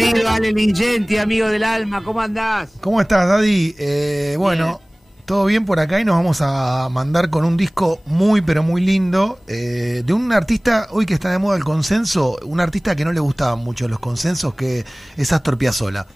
Querido Ale Lingenti, amigo del alma, ¿cómo andás? ¿Cómo estás, Daddy? Eh, bueno, todo bien por acá y nos vamos a mandar con un disco muy, pero muy lindo eh, de un artista, hoy que está de moda el consenso, un artista que no le gustaban mucho los consensos, que es Astor Piazzolla.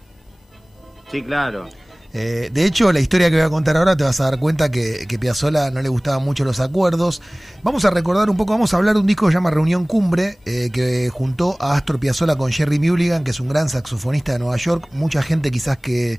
Sí, claro. Eh, de hecho, la historia que voy a contar ahora te vas a dar cuenta que, que Piazzolla no le gustaban mucho los acuerdos. Vamos a recordar un poco, vamos a hablar de un disco que se llama Reunión Cumbre, eh, que juntó a Astor Piazzolla con Jerry Mulligan, que es un gran saxofonista de Nueva York. Mucha gente quizás que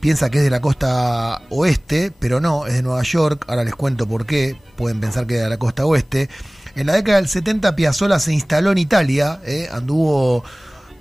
piensa que es de la costa oeste, pero no, es de Nueva York. Ahora les cuento por qué. Pueden pensar que es de la costa oeste. En la década del 70 Piazzolla se instaló en Italia, eh, anduvo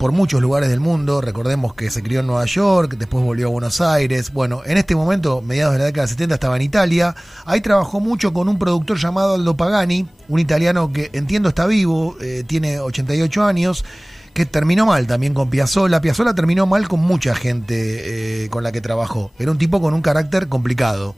por muchos lugares del mundo. Recordemos que se crió en Nueva York, después volvió a Buenos Aires. Bueno, en este momento, mediados de la década del 70, estaba en Italia. Ahí trabajó mucho con un productor llamado Aldo Pagani, un italiano que entiendo está vivo, eh, tiene 88 años que terminó mal también con Piazzolla. Piazzolla terminó mal con mucha gente eh, con la que trabajó. Era un tipo con un carácter complicado.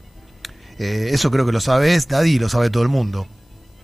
Eh, eso creo que lo sabes, Daddy, lo sabe todo el mundo.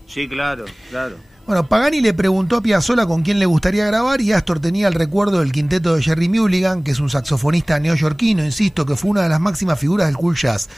Sí, claro, claro. Bueno, Pagani le preguntó a Piazzolla con quién le gustaría grabar y Astor tenía el recuerdo del quinteto de Jerry Mulligan, que es un saxofonista neoyorquino, insisto, que fue una de las máximas figuras del cool jazz.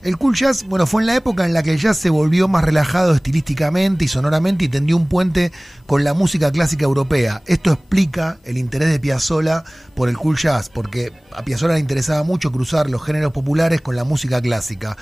El cool jazz, bueno, fue en la época en la que el jazz se volvió más relajado estilísticamente y sonoramente y tendió un puente con la música clásica europea. Esto explica el interés de Piazzolla por el cool jazz, porque a Piazzolla le interesaba mucho cruzar los géneros populares con la música clásica.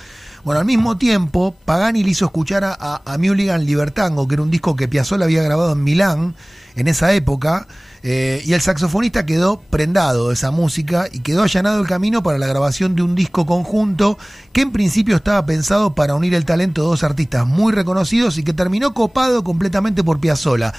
Bueno, al mismo tiempo, Pagani le hizo escuchar a, a Mulligan Libertango, que era un disco que Piazzolla había grabado en Milán en esa época, eh, y el saxofonista quedó prendado de esa música y quedó allanado el camino para la grabación de un disco conjunto que en principio estaba pensado para unir el talento de dos artistas muy reconocidos y que terminó copado completamente por Piazzolla.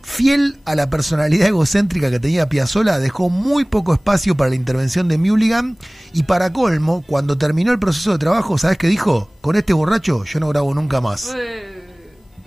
Fiel a la personalidad egocéntrica que tenía Piazzolla, dejó muy poco espacio para la intervención de Mulligan y para colmo, cuando terminó el proceso de trabajo, ¿sabes qué dijo? Con este borracho yo no grabo nunca más.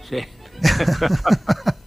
Sí.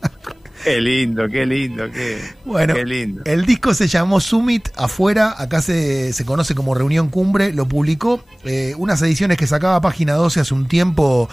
Qué lindo, qué lindo, qué, bueno, qué lindo. El disco se llamó Summit afuera, acá se, se conoce como Reunión Cumbre, lo publicó, eh, unas ediciones que sacaba Página 12 hace un tiempo,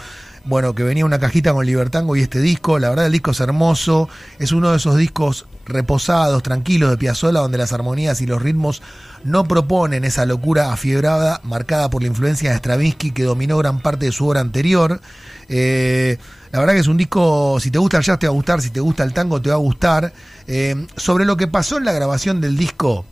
bueno, que venía una cajita con Libertango y este disco, la verdad el disco es hermoso, es uno de esos discos reposados, tranquilos de Piazzolla, donde las armonías y los ritmos no proponen esa locura afiebrada marcada por la influencia de Stravinsky que dominó gran parte de su obra anterior. Eh, la verdad que es un disco, si te gusta el jazz te va a gustar, si te gusta el tango te va a gustar. Eh, sobre lo que pasó en la grabación del disco,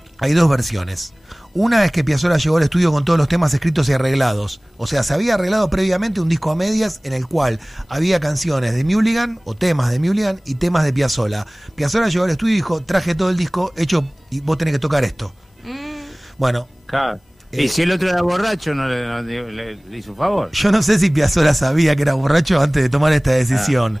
hay dos versiones. Una es que Piazzolla llegó al estudio con todos los temas escritos y arreglados. O sea, se había arreglado previamente un disco a medias en el cual había canciones de Mulligan o temas de Mulligan y temas de Piazzolla. Piazzolla llegó al estudio y dijo, traje todo el disco hecho y vos tenés que tocar esto. Mm. Bueno. Claro. Y si el otro era borracho, no le, no le, le, hizo favor. Yo no sé si Piazzolla sabía que era borracho antes de tomar esta decisión.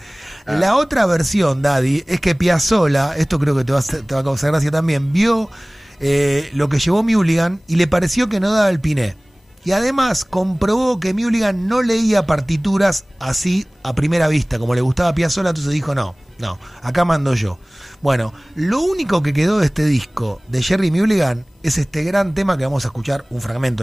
Ah. Ah. La otra versión, Daddy, es que Piazzolla, esto creo que te va, te va a causar gracia también, vio eh, lo que llevó Mulligan y le pareció que no daba el piné. Y además comprobó que Mulligan no leía partituras así a primera vista, como le gustaba a Piazzolla, entonces dijo, no, no, acá mando yo. Bueno, lo único que quedó de este disco de Jerry Mulligan es este gran tema que vamos a escuchar, un fragmento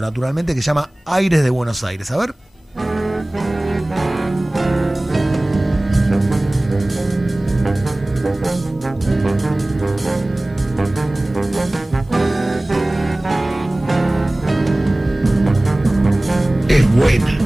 naturalmente, que se llama Aires de Buenos Aires. A ver. Buena.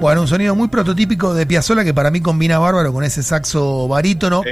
Bueno, un sonido muy prototípico de Piazzolla que para mí combina bárbaro con ese saxo barítono.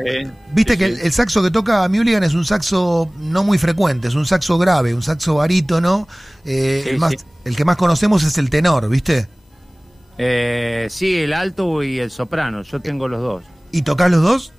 Viste sí, que sí. el, el saxo que toca Mulligan es un saxo no muy frecuente, es un saxo grave, un saxo barítono. Eh, Sí, el, más- sí. el que más conocemos es el tenor, ¿viste? Eh, sí, el alto y el soprano. Yo tengo los dos. ¿Y tocás los dos?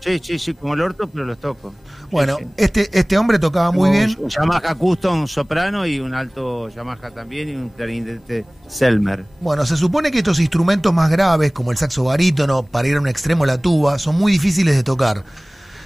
Sí, sí, sí, como el orto, pero los toco. Bueno, sí. este, este hombre tocaba muy bien. Un Yamaha Custom soprano y un alto Yamaha también y un clarinete Selmer. Bueno, se supone que estos instrumentos más graves, como el saxo barítono, para ir a un extremo la tuba, son muy difíciles de tocar.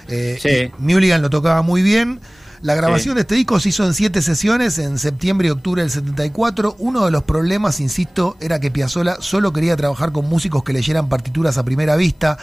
Eh, Sí. Mulligan lo tocaba muy bien. La grabación Sí. de este disco se hizo en siete sesiones, en septiembre y octubre del 74. Uno de los problemas, insisto, era que Piazzolla solo quería trabajar con músicos que leyeran partituras a primera vista.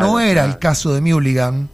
No era claro. el caso de Mulligan.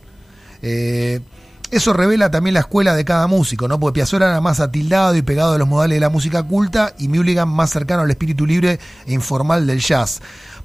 Eh, Eso revela también la escuela de cada músico, ¿no? Porque Piazzolla era más atildado y pegado a los modales de la música culta y Mulligan más cercano al espíritu libre e informal del jazz.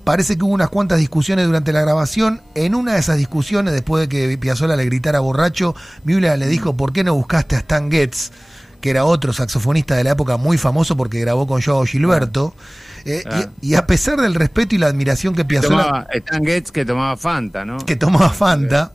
Parece que hubo unas cuantas discusiones durante la grabación. En una de esas discusiones, después de que Piazzolla le gritara borracho, Mulligan le dijo, ¿por qué no buscaste a Stan Getz? que era otro saxofonista de la época muy famoso porque grabó con Joao Gilberto. Eh, Claro. y, y a pesar del respeto y la admiración que Piazzolla... Tomaba, Stan Getz que tomaba Fanta, ¿no? que tomaba Fanta,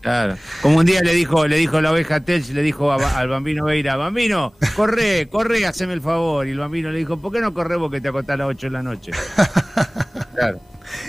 Claro. Como un día le dijo, le dijo la oveja Telch, le dijo a- al bambino Veira, bambino, corre, corre, haceme el favor. Y el bambino le dijo, ¿por qué no corre vos que te acostás a las 8 de la noche? Claro.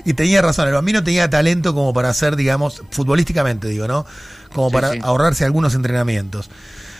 y tenía razón, el bambino tenía talento como para hacer, digamos, futbolísticamente digo, ¿no? Como Sí, para sí. ahorrarse algunos entrenamientos.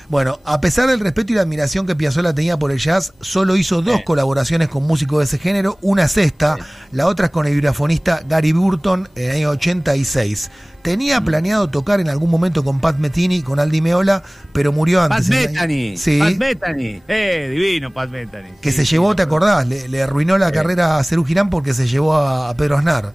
Bueno, a pesar del respeto y la admiración que Piazzolla tenía por el jazz, solo hizo dos Sí. colaboraciones con músicos de ese género, una es esta, Sí. la otra es con el vibrafonista Gary Burton en el año 86. Tenía Mm. planeado tocar en algún momento con Pat Metini, con Aldi Meola, pero murió Pat antes. año- Metheny. Sí. Pat Metheny. Eh, divino Pat Metheny. que Sí, se llevó, ¿te acordás? Le, le arruinó la carrera a Cerú Girán porque se llevó a, a Pedro Aznar.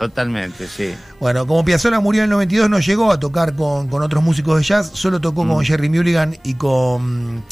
Totalmente, sí. Bueno, como Piazzolla murió en el 92, no llegó a tocar con, con otros músicos de jazz, solo tocó con Mm. Jerry Mulligan y con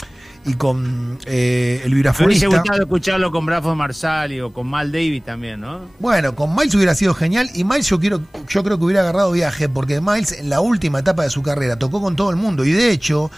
y con eh, el Me hubiese vibrafonista. gustado escucharlo con Brafo Marsali o con Mal Davis también, ¿no? Bueno, con Miles hubiera sido genial y Miles yo quiero yo creo que hubiera agarrado viaje porque Miles en la última etapa de su carrera tocó con todo el mundo y de hecho,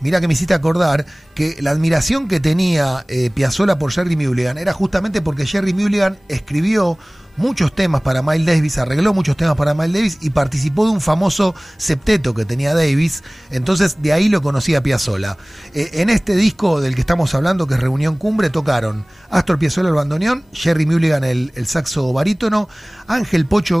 mira que me hiciste acordar que la admiración que tenía eh, Piazzolla por Jerry Mulligan era justamente porque Jerry Mulligan escribió muchos temas para Miles Davis, arregló muchos temas para Miles Davis y participó de un famoso septeto que tenía Davis, entonces de ahí lo conocía Piazzolla. Eh, en este disco del que estamos hablando, que es Reunión Cumbre, tocaron Astor Piazzolla el bandoneón, Jerry Mulligan el, el saxo barítono, Ángel Pocho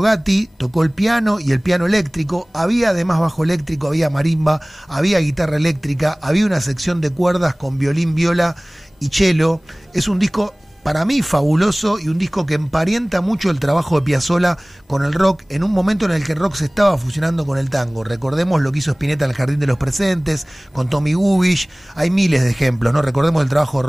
Gatti tocó el piano y el piano eléctrico, había además bajo eléctrico, había marimba, había guitarra eléctrica, había una sección de cuerdas con violín, viola y cello. Es un disco para mí fabuloso y un disco que emparenta mucho el trabajo de Piazzolla con el rock en un momento en el que el rock se estaba fusionando con el tango. Recordemos lo que hizo Spinetta en el Jardín de los Presentes, con Tommy Gubish, hay miles de ejemplos, ¿no? Recordemos el trabajo de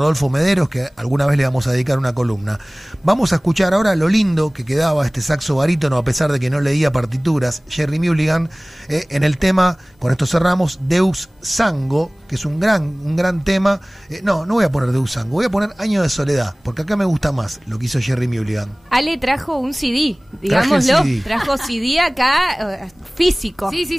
Rodolfo Mederos, que alguna vez le vamos a dedicar una columna. Vamos a escuchar ahora lo lindo que quedaba este saxo barítono, a pesar de que no leía partituras, Jerry Mulligan, eh, en el tema, con esto cerramos, Deus Sango, que es un gran, un gran tema. Eh, no, no voy a poner Deus Sango, voy a poner Año de Soledad, porque acá me gusta más lo que hizo Jerry Mulligan. Ale trajo un CD, digámoslo. CD. Trajo CD acá eh, físico. Sí, sí,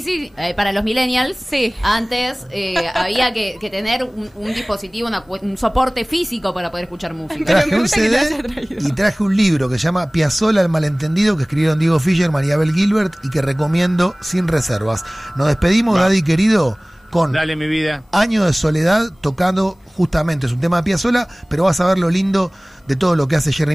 sí. Eh, para los millennials, Sí. antes eh, había que, que tener un, un dispositivo, una cu- un soporte físico para poder escuchar música. Traje un CD y traje un libro que se llama Piazzolla el malentendido que escribieron Diego Fischer, María Abel Gilbert y que recomiendo sin reservas. Nos despedimos. Daddy querido, con Dale mi vida. Año de Soledad tocando justamente, es un tema de Piazzolla, pero vas a ver lo lindo de todo lo que hace Jerry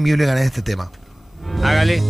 Mulligan en este tema. Hágale.